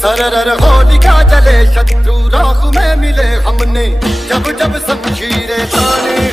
सरर होलिका जले शत्रु राख में मिले हमने। जब जब शमशीरें ताने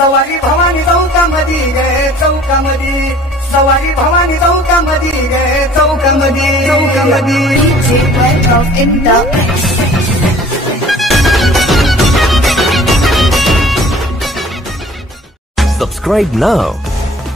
सवारी भवानी चौकामधी गे चौकामधी सवारी भवानी चौकामधी गे चौकामधी चौकामधी DJ went off in the mix. Subscribe now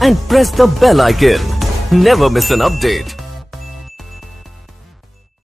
and press the bell icon. Never miss an update.